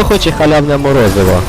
Хто хоче халявне морозиво?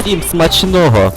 Всім смачного!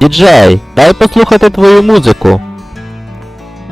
Діджей, дай послухати твою музику.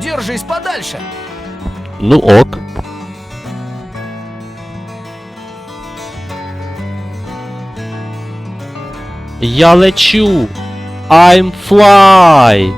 Держись подальше. Ну ок. Я лечу. I'm fly.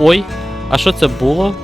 Ой, а що це було?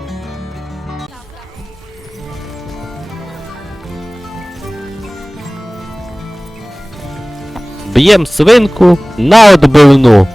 Б'єм свинку на отбивну.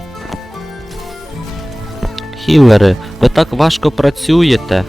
Хілери, ви так важко працюєте.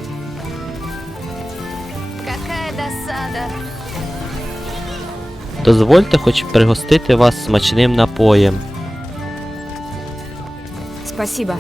Какая досада. Дозвольте хоч пригостити вас смачним напоєм. Спасибо.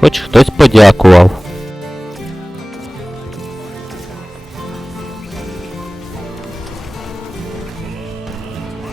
Хоч хтось подякував.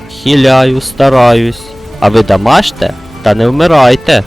Хіляю, стараюсь. А ви дамажте та не вмирайте.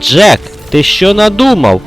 Джек, ти що надумав?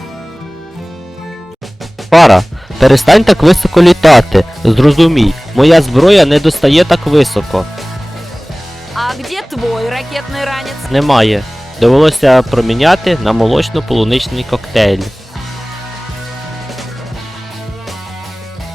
Пара, перестань так високо літати. Зрозумій, моя зброя не достає так високо. А где твой ракетный ранец? Немає. Довелося проміняти на молочно-полуничний коктейль.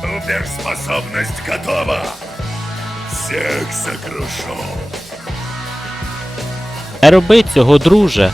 Суперспособность готова! Всех сокрушу! Не роби цього, друже.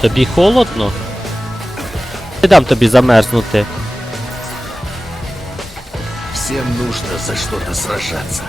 Тобі холодно? Не дам тобі замерзнути. Всем нужно за что-то сражаться.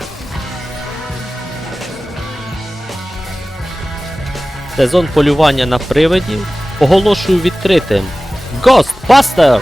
Сезон полювання на привидів оголошую відкритим. Ghostbusters!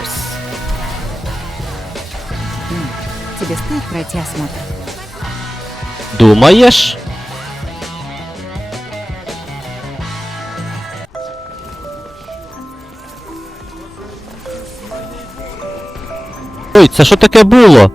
Тебе стоит пройти осмотр? Думаєш? Ой, це що таке було?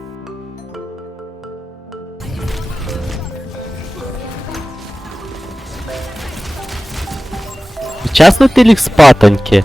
Чесно ти ліг спатоньки?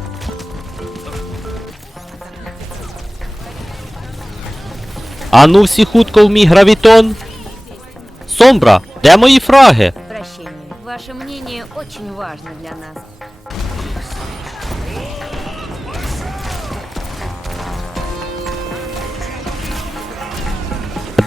А ну всі хутко в мій гравітон. Сомбра, де мої фраги? Прощение. Ваше мнение очень важно для нас.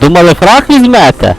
Думали фраг візьмете?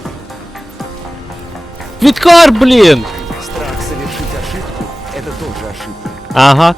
Відкар, блін! Страх совершить ошибку – это тоже ошибка. Ага.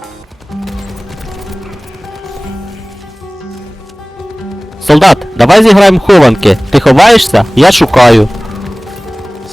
Солдат, давай зіграємо в хованки. Ти ховаєшся? Я шукаю.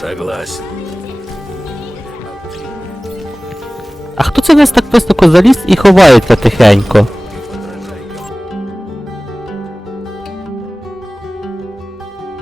Согласен. А хто це в нас так високо заліз і ховається тихенько?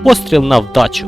Постріл на вдачу.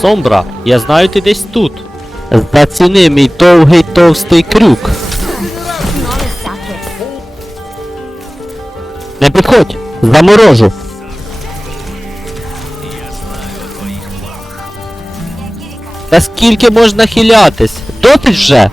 Сомбра, я знаю ти десь тут. Заціни мій довгий товстий крюк. Не підходь! Заморожу! Та скільки можна хилятись? Досить вже!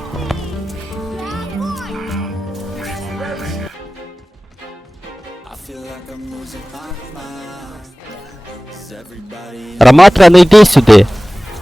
Раматра, не йди сюди!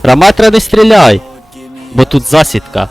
Раматра, не стріляй! Бо тут засідка.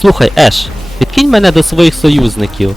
Слухай, Еш, підкинь мене до своїх союзників.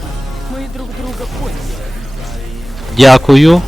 Дякую.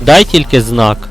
Дай тільки знак.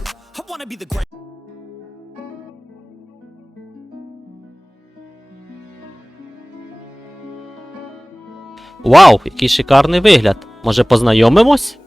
Вау, який шикарний вигляд. Може познайомимось?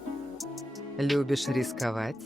Любишь рисковать?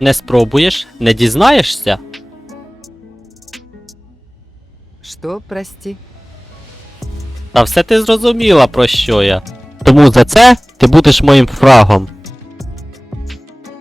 Не спробуєш, не дізнаєшся. Что, прости? Та все ти зрозуміла, про що я. Тому за це ти будеш моїм фрагом.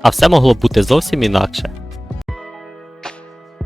А все могло бути зовсім інакше.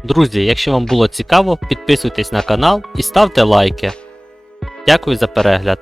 Друзі, якщо вам було цікаво, підписуйтесь на канал і ставте лайки. Дякую за перегляд.